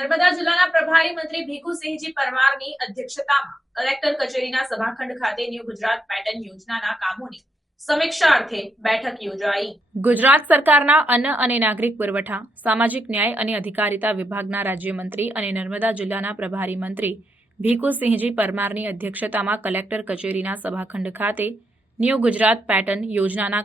નર્મદા જિલ્લાના પ્રભારી મંત્રી ભીખુસિંહજી પરમારની અધ્યક્ષતામાં કલેક્ટર કચેરીના સભાખંડ ખાતે ન્યૂ ગુજરાત પેટર્ન યોજનાના કામોની સમીક્ષા અર્થે બેઠક યોજાઈ. ગુજરાત સરકારના અન્ન અને નાગરિક પુરવઠા, સામાજિક ન્યાય અને અધિકારિતા વિભાગના રાજ્યમંત્રી અને નર્મદા જિલ્લાના પ્રભારી મંત્રી ભીખુસિંહજી પરમારની અધ્યક્ષતામાં કલેક્ટર કચેરીના સભાખંડ ખાતે ન્યૂ ગુજરાત પેટર્ન યોજનાના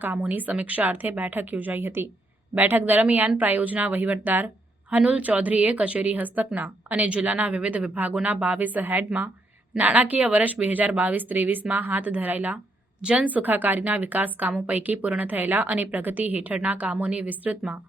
કામોની સમીક્ષા અર્થે બેઠક યોજાઈ હતી. બેઠક દરમિયાન પ્રાયોજના વહીવટદાર હનુલ ચૌધરીએ કચેરી હસ્તકના અને જિલ્લાના વિવિધ વિભાગોના બાવીસ હેડમાં નાણાકીય વર્ષ બે હજાર બાવીસ ત્રેવીસમાં હાથ ધરાયેલા જન સુખાકારીના વિકાસ કામો પૈકી પૂર્ણ થયેલા અને પ્રગતિ હેઠળના કામોની વિસ્તૃતમાં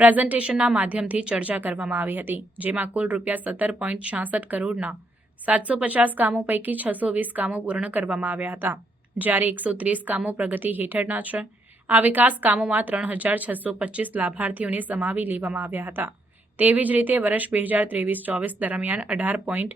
પ્રેઝન્ટેશનના માધ્યમથી ચર્ચા કરવામાં આવી હતી, જેમાં કુલ રૂપિયા સત્તર પોઈન્ટ છાસઠ કરોડના સાતસો પચાસ કામો પૈકી છસો વીસ કામો પૂર્ણ કરવામાં આવ્યા હતા. જ્યારે એકસો ત્રીસ કામો પ્રગતિ હેઠળના છે, આ વિકાસ કામોમાં ત્રણ હજાર છસો પચીસ લાભાર્થીઓને સમાવી લેવામાં આવ્યા હતા. તેવી જ રીતે વર્ષ બે હજાર ત્રેવીસ ચોવીસ દરમિયાન અઢાર પોઈન્ટ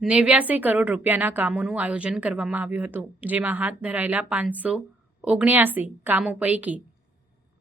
નેવ્યાસી કરોડ રૂપિયાના કામોનું આયોજન કરવામાં આવ્યું હતું, જેમાં હાથ ધરાયેલા પાંચસો ઓગણ્યાસી કામો પૈકી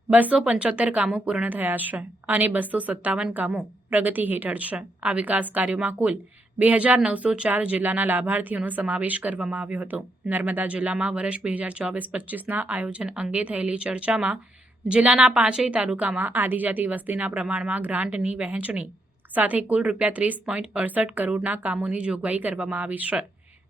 બસો પંચોતેર કામો પૂર્ણ થયા છે અને બસો સત્તાવન કામો પ્રગતિ હેઠળ છે. આ વિકાસ કાર્યોમાં કુલ બે હજાર નવસો ચાર જિલ્લાના લાભાર્થીઓનો સમાવેશ કરવામાં આવ્યો હતો. નર્મદા જિલ્લામાં વર્ષ બે હજાર ચોવીસ પચીસના આયોજન અંગે થયેલી ચર્ચામાં જિલ્લાના પાંચેય તાલુકામાં આદિજાતિ વસ્તીના પ્રમાણમાં ગ્રાન્ટની વહેંચણી. સાથે કુલ રૂપિયા ત્રીસ પોઈન્ટ અડસઠ કરોડના કામોની જોગવાઈ કરવામાં આવી છે.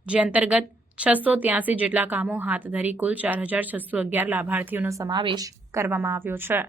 જે અંતર્ગત છસો ત્યાસી જેટલા કામો હાથ ધરી કુલ ચાર હજાર છસો અગિયાર લાભાર્થીઓનો સમાવેશ કરવામાં આવ્યો છે.